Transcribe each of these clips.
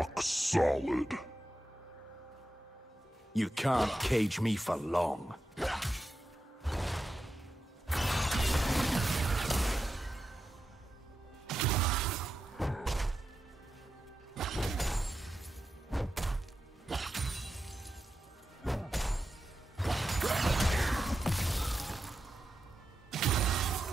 rock solid. You can't cage me for long.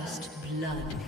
First blood.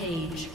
Rampage.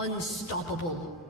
Unstoppable.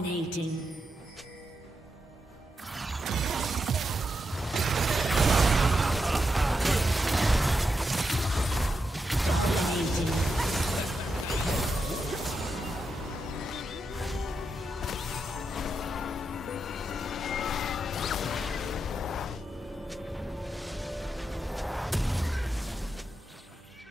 Dominating.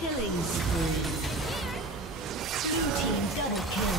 Killing spree. Blue team double kill.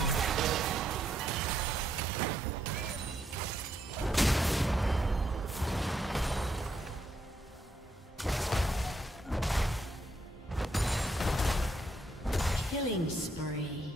Killing spree.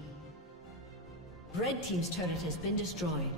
Red Team's turret has been destroyed.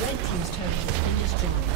Red Team's turret has been destroyed.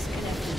Disconnected.